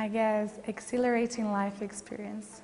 I guess, exhilarating life experience.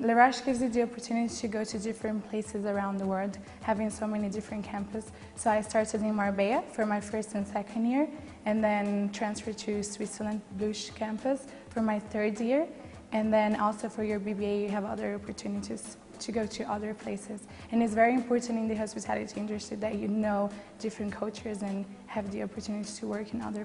Les Roches gives you the opportunity to go to different places around the world, having so many different campuses. So I started in Marbella for my first and second year, and then transferred to Switzerland Bluche campus for my third year. And then also for your BBA, you have other opportunities to go to other places. And it's very important in the hospitality industry that you know different cultures and have the opportunity to work in other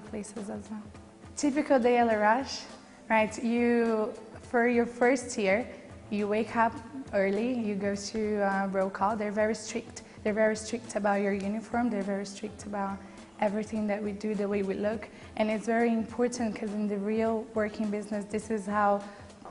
places as well. Typical day at Les Roches, right? You, for your first year, you wake up early, you go to uh, roll call. They're very strict. They're very strict about your uniform. They're very strict about everything that we do, the way we look. And it's very important because in the real working business, this is how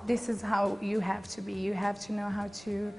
this is how you have to be. You have to know how to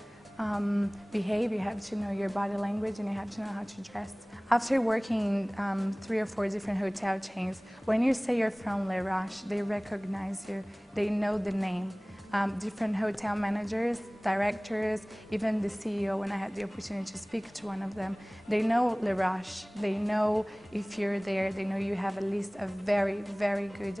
um, behave, you have to know your body language, and you have to know how to dress. After working um, three or four different hotel chains, when you say you're from Les Roches, they recognize you, they know the name um, different hotel managers, directors, even the CEO when I had the opportunity to speak to one of them. They know Les Roches, they know if you're there, they know you have at least a very, very good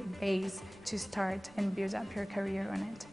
base to start and build up your career on it.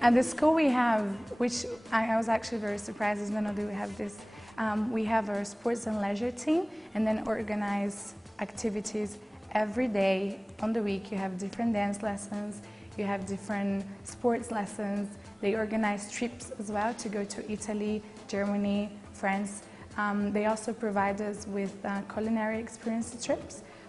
At the school we have, which I, I was actually very surprised as none of we have this, um, we have our sports and leisure team and then organize activities every day on the week you have different dance lessons, you have different sports lessons. They organize trips as well to go to Italy, Germany, France. Um, they also provide us with uh, culinary experience trips.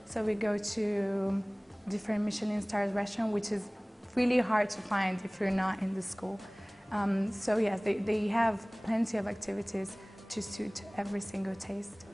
So we go to different Michelin stars restaurants, which is really hard to find if you're not in the school. Um, so yes, they, they have plenty of activities to suit every single taste.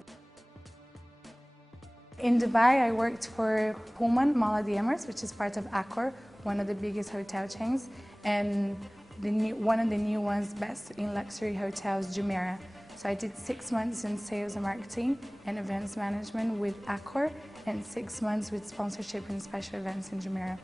In Dubai, I worked for Pullman Mall of the Emirates, which is part of Accor, one of the biggest hotel chains, and new, one of the new ones best in luxury hotels, Jumeirah. So I did six months in sales and marketing and events management with Accor, and six months with sponsorship and special events in Jumeirah.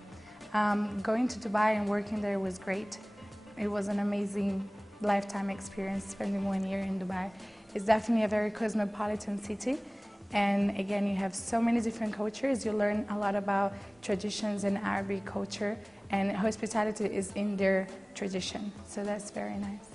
Um, going to Dubai and working there was great. It was an amazing lifetime experience spending one year in Dubai. It's definitely a very cosmopolitan city and again, you have so many different cultures. You learn a lot about traditions and Arabic culture, and hospitality is in their tradition. So that's very nice.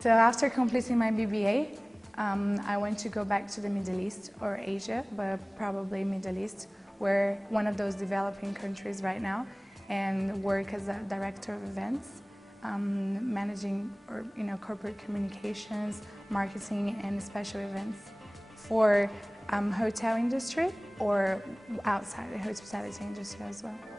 So after completing my BBA, um, I want to go back to the Middle East or Asia, but probably Middle East, where one of those developing countries right now, and work as a director of events um, managing or you know corporate communications, marketing, and special events for um, hotel industry or outside the hospitality industry as well.